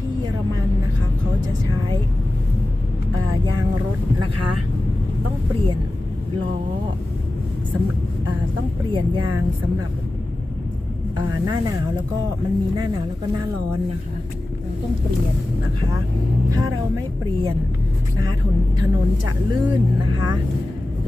ที่ระมันนะคะเขาจะใช้ยางรถนะคะ ต้องเปลี่ยนล้อสำอ่าต้องเปลี่ยนยางสำหรับหน้าหนาวแล้วก็มันมีหน้าหนาวแล้วก็หน้าร้อนนะคะเราต้องเปลี่ยนนะคะ ถ้าเราไม่เปลี่ยนนะคะถนนถนนจะลื่นนะคะ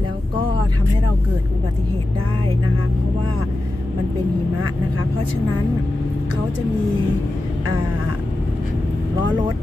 แล้วก็ทำให้เราเกิดอุบัติเหตุได้นะคะ เพราะว่ามันเป็นหิมะนะคะ เพราะฉะนั้นเขาจะมี อ่าล้อรถ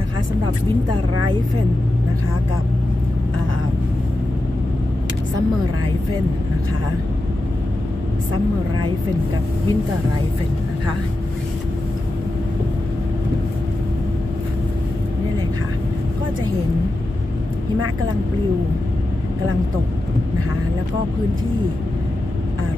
นะคะสำหรับวินเตอร์ไรเฟนนะคะกับซัมเมอร์ไรเฟนนะคะซัมเมอร์ไรเฟนกับวินเตอร์ไรเฟนนะคะนี่เลยค่ะ ก็จะเห็นหิมะกำลังปลิวกำลังตกนะคะ แล้วก็พื้นที่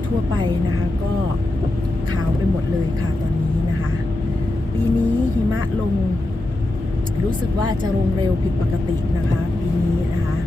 ทั่วไปนะคะ ก็ขาวไปหมดเลยค่ะตอนนี้ ปีนี้หิมะลง รู้สึกว่าจะลงเร็วผิดปกตินะคะ ปีนี้นะคะ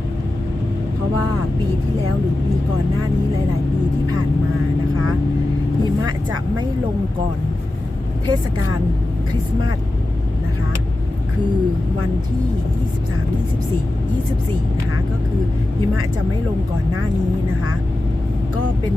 เพราะว่าปีที่แล้วหรือปีก่อนหน้านี้หลาย ๆ ปีที่ผ่านมานะคะหิมะจะไม่ลงก่อนเทศกาลคริสต์มาสนะคะ คือวันที่ 23 24 24 นะคะ ก็คือหิมะจะไม่ลงก่อนหน้านี้นะคะ ก็เป็น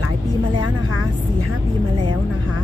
หลายปีมาแล้วนะคะ 4-5 ปีมาแล้วนะคะ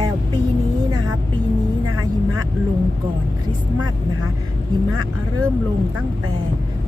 แต่ปีนี้นะคะปีนี้นะคะหิมะลงก่อนคริสต์มาสนะคะหิมะเริ่มลงตั้งแต่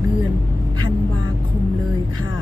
เดือนธันวาคมเลยค่ะ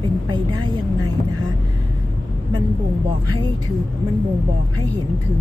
เป็นไปได้ยังไงนะคะ มันบ่งบอกให้ถึงมันบ่งบอกให้เห็นถึง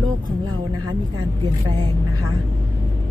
โลกของเรานะคะ มีการเปลี่ยนแปลงนะคะ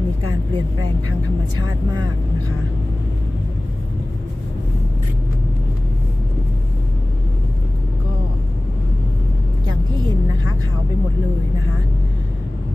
มีการเปลี่ยนแปลงทางธรรมชาติมากนะคะ ก็อย่างที่เห็นนะคะขาวไปหมดเลยนะคะ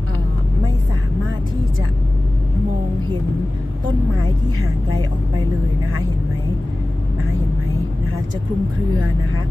เอ่อไม่สารถที่จะมองเห็นต้นไม้ที่ห่างไกลออกไปเลยนะคะ เห็นไหมนะคะเห็นไหมนะคะ จะคลุมเครือนะคะ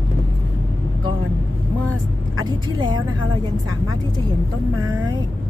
ก่อนเมื่ออาทิตย์ที่แล้วนะคะ เรายังสามารถที่จะเห็นต้นไม้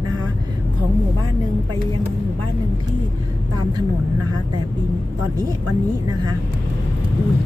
นะคะ ของหมู่บ้านหนึ่งไปยังหมู่บ้านหนึ่งที่ตามถนนนะคะ แต่ปีตอนนี้วันนี้นะคะอุ้ย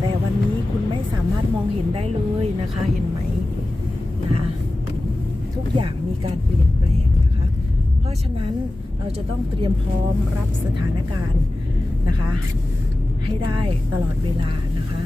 แต่วันนี้คุณไม่สามารถมองเห็นได้เลยนะคะ เห็นไหมนะคะทุกอย่างมีการเปลี่ยนแปลงนะคะ เพราะฉะนั้นเราจะต้องเตรียมพร้อมรับสถานการณ์นะคะ ให้ได้ตลอดเวลานะคะ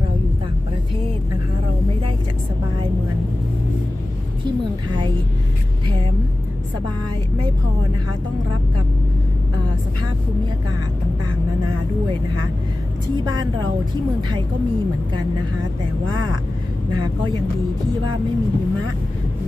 เราอยู่ต่างประเทศนะคะ เราไม่ได้จะสบายเหมือนที่เมืองไทยแถมสบายไม่พอนะคะ ต้องรับกับสภาพภูมิอากาศต่างๆ นานาด้วยนะคะ ที่บ้านเราที่เมืองไทยก็มีเหมือนกันนะคะ แต่ว่านะคะก็ยังดีที่ว่าไม่มีหิมะ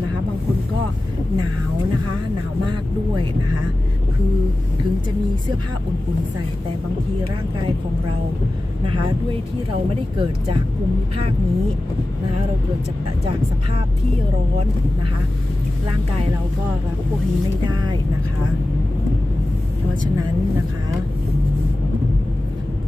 นะคะ บางคนก็หนาวนะคะ หนาวมากด้วยนะคะ คือถึงจะมีเสื้อผ้าอุ่นๆใส่ แต่บางทีร่างกายของเรานะคะ ด้วยที่เราไม่ได้เกิดจากภูมิภาคนี้นะคะเราเกิดจากจากสภาพที่ร้อนนะคะ ร่างกายเราก็รับพวกนี้ไม่ได้นะคะ เพราะฉะนั้นนะคะ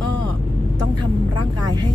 ก็ต้องทำร่างกายให้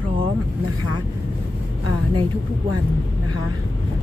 พร้อมนะคะ ในทุกๆวันนะคะ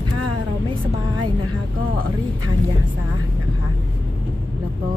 ถ้าเราไม่สบายนะคะ ก็รีบทานยาซะนะคะ แล้วก็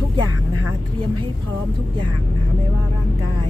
ทุกอย่างนะคะ เตรียมให้พร้อมทุกอย่างนะคะ ไม่ว่าร่างกาย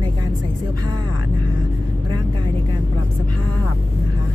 ในการใส่เสื้อผ้านะคะ ร่างกายในการปรับสภาพนะคะ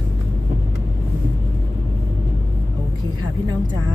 โอเคค่ะพี่น้องจ๋า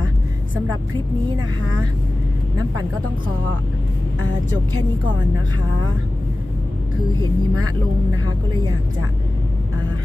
สำหรับคลิปนี้นะคะ น้ำปั่นก็ต้องขออจบแค่นี้ก่อนนะคะ คือเห็นหิมะลงนะคะ ก็เลยอยากจะ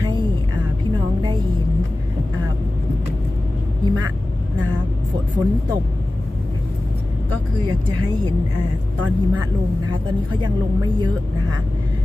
ให้พี่น้องได้เห็นหิมะนะคะฝนฝนตก ก็คืออยากจะให้เห็นอตอนหิมะลงนะคะ ตอนนี้เขายังลงไม่เยอะนะคะ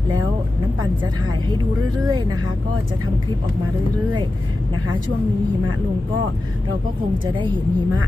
แล้วน้ำปั่นจะถ่ายให้ดูเรื่อยๆนะคะ ก็จะทำคลิปออกมาเรื่อยๆนะคะ ช่วงนี้หิมะลงก็เราก็คงจะได้เห็นหิมะ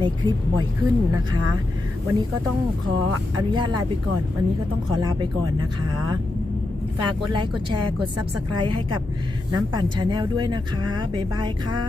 ในคลิปบ่อยขึ้นนะคะ วันนี้ก็ต้องขออนุญาตลาไปก่อน วันนี้ก็ต้องขอลาไปก่อนนะคะ ฝากกดไลค์ กดแชร์ กด Subscribe ให้กับน้ำปั่นชาแนลด้วยนะคะ บ๊ายบายค่ะ